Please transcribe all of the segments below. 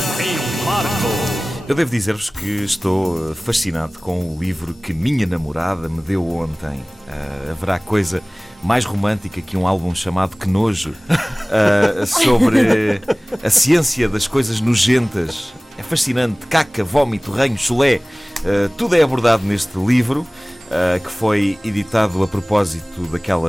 Vida em Marco. Eu devo dizer-vos que estou eh, fascinado com o livro que minha namorada me deu ontem. Uh, haverá coisa mais romântica que um álbum chamado Que Nojo uh, sobre a ciência das coisas nojentas. É fascinante. Caca, vómito, ranho, chulé. Uh, tudo é abordado neste livro uh, que foi editado a propósito daquela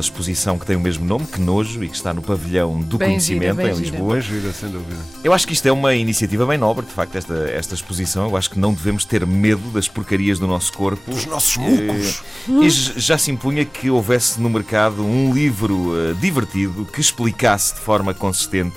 exposição que tem o mesmo nome, Que Nojo, e que está no Pavilhão do Bem Conhecimento, gira, em gira. Lisboa. Boa gira, sem dúvida. Eu acho que isto é uma iniciativa bem nobre, de facto, esta, esta exposição. Eu acho que não devemos ter medo das porcarias do nosso corpo. Os nossos mucos. Eh, E já se impunha que houvesse no mercado um livro eh, divertido que explicasse de forma consistente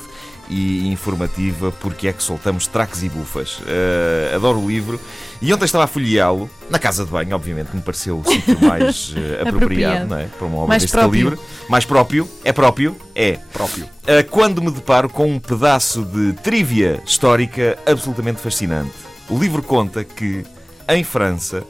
e informativa porque é que soltamos traques e bufas. Eh, adoro o livro. E ontem estava a folheá-lo, na casa de banho, obviamente, que me pareceu o sítio mais eh, apropriado, Apropriado. não é? Para uma obra Mais deste próprio. calibre. Mais próprio. É próprio? É. Próprio. Uh, quando me deparo com um pedaço de trivia histórica absolutamente fascinante. O livro conta que, em França,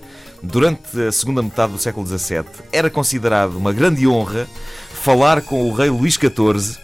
durante a segunda metade do século XVII, era considerado uma grande honra falar com o rei Luís XIV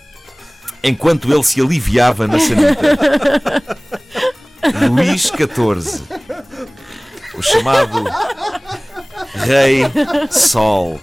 enquanto ele se aliviava na sanita. Luís XIV, o chamado Rei Sol.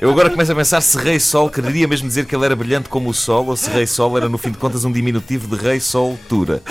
Eu agora começo a pensar se Rei Sol quereria mesmo dizer que ele era brilhante como o Sol ou se Rei Sol era, no fim de contas, um diminutivo de Rei Sol Tura.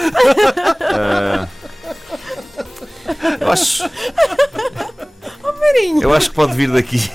Ah, eu acho. Eu acho que pode vir daqui.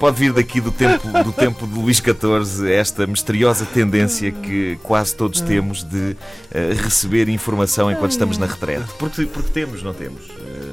Pode vir daqui do tempo, do tempo de Luís XIV esta misteriosa tendência que quase todos temos de eh, receber informação enquanto estamos na retrete. Porque, porque temos, não temos. Eh,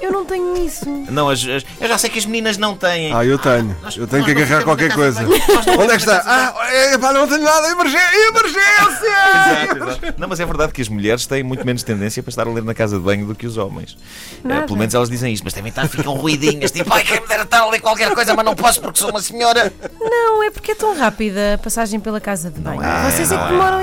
Eu não tenho isso. não, as, as- eu já sei que as meninas não têm. Ah, eu tenho. Eu tenho que agarrar qualquer coisa. Onde é que está? Ah, é, pá, não tenho nada. Emergência! Emergência! Exato, exato. Não, mas é verdade que as mulheres têm muito menos tendência para estar a ler na casa de banho do que os homens. Nada. pelo menos elas dizem isto, mas também tá, ficam ruidinhas, tipo, ai, quem me dera estar a ler qualquer coisa, mas não posso porque sou uma senhora. Não, é porque é tão rápida a passagem pela casa de banho. é, Vocês é não que é. demoram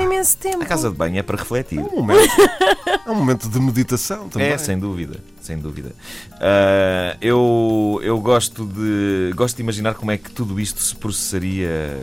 imenso tempo. A casa de banho é para refletir. Um momento. É um momento de meditação também. É, sem dúvida, sem dúvida. Ah, eu, eu gosto de gosto de imaginar como é que tudo isto se processaria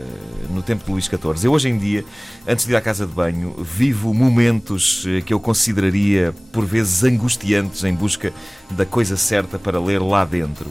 no tempo de Luís XIV. Eu hoje em dia, antes de ir à casa de banho, vivo momentos eh, que eu consideraria por vezes angustiantes em busca da coisa certa para ler lá dentro.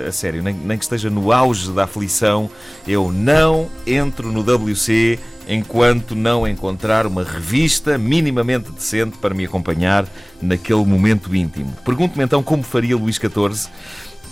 Eh, a sério, nem, nem que esteja no auge da aflição, eu não entro no WC enquanto não encontrar uma revista minimamente decente para me acompanhar naquele momento íntimo. Pergunto-me então como faria Luís XIV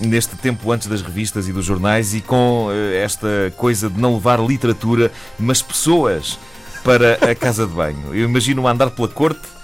neste tempo antes das revistas e dos jornais e com eh, esta coisa de não levar literatura, mas pessoas para a casa de banho. Eu imagino-me a andar pela corte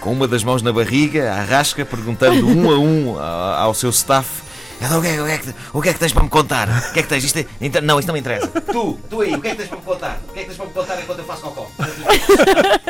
com uma das mãos na barriga, à rasca, perguntando um a um ao seu staff "Então, o que, é, o, que é que, o que é que tens para me contar? O que é que tens? Isto é- então- não, isto não me interessa. Tu, tu aí, o que é que tens para me contar? O que é que tens para me contar enquanto eu faço cocó?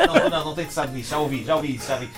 Não, não, não, não tenho que saber disso. Já ouvi, já ouvi isso, já vi.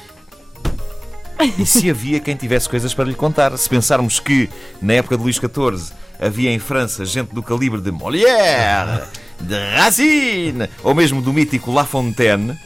E se havia quem tivesse coisas para lhe contar? Se pensarmos que, na época de Luís XIV, havia em França gente do calibre de Molière, de Racine, ou mesmo do mítico La Fontaine,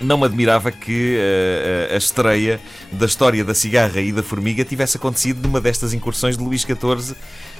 não me admirava que eh, a estreia da história da cigarra e da formiga tivesse acontecido numa destas incursões de Luís XIV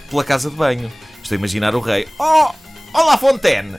pela casa de banho. Estou a imaginar o rei. Oh, olá Fontaine!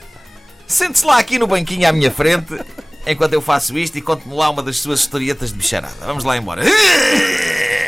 Sente-se lá aqui no banquinho à minha frente enquanto eu faço isto e conte-me lá uma das suas historietas de bicharada. Vamos lá embora.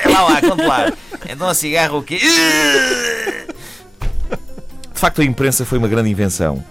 Lá lá, conte lá. Então a cigarra o quê? De facto, a imprensa foi uma grande invenção.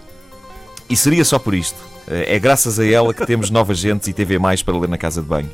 E seria só por isto. É graças a ela que temos novas gentes e TV mais para ler na casa de banho.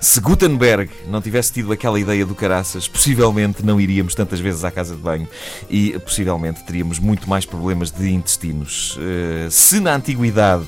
Se Gutenberg não tivesse tido aquela ideia do caraças, possivelmente não iríamos tantas vezes à casa de banho e possivelmente teríamos muito mais problemas de intestinos. Eh, Se na antiguidade,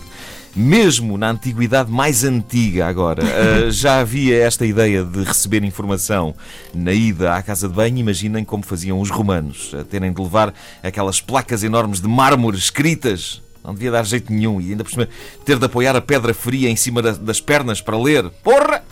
mesmo na antiguidade mais antiga agora, eh, já havia esta ideia de receber informação na ida à casa de banho, imaginem como faziam os romanos, a terem de levar aquelas placas enormes de mármore escritas não devia dar jeito nenhum e ainda por cima ter de apoiar a pedra fria em cima da- das pernas para ler. Porra!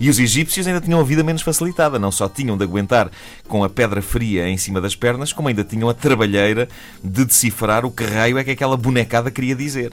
E os egípcios ainda tinham a vida menos facilitada. Não só tinham de aguentar com a pedra fria em cima das pernas, como ainda tinham a trabalheira de decifrar o que raio é que aquela bonecada queria dizer.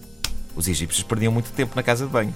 Os egípcios perdiam muito tempo na casa de banho.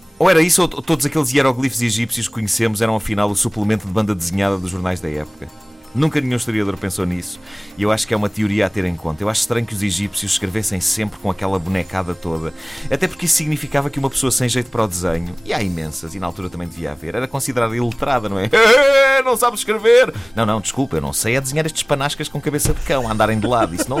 Ou era isso, ou todos aqueles hieroglifos egípcios que conhecemos eram afinal o suplemento de banda desenhada dos jornais da época. Nunca nenhum historiador pensou nisso e eu acho que é uma teoria a ter em conta. Eu acho estranho que os egípcios escrevessem sempre com aquela bonecada toda, até porque isso significava que uma pessoa sem jeito para o desenho, e há imensas, e na altura também devia haver, era considerada iletrada, não é? Não sabes escrever! Não, não, desculpa, eu não sei é desenhar estes panascas com cabeça de cão, a andarem de lado, isso não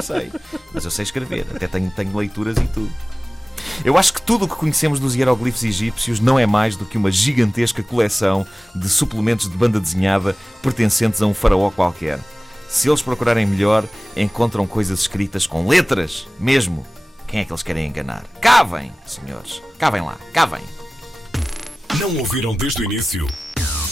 sei. Mas eu sei escrever, até tenho, tenho leituras e tudo. Eu acho que tudo o que conhecemos dos hieroglifos egípcios não é mais do que uma gigantesca coleção de suplementos de banda desenhada pertencentes a um faraó qualquer. Se eles procurarem melhor, encontram coisas escritas com letras, mesmo. Quem é que eles querem enganar? Cavem, senhores. Cavem lá, cavem. Não ouviram desde o início?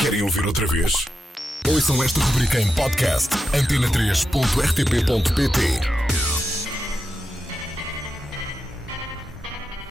Querem ouvir outra vez? Ouçam esta rubrica em podcast antena3.rtp.pt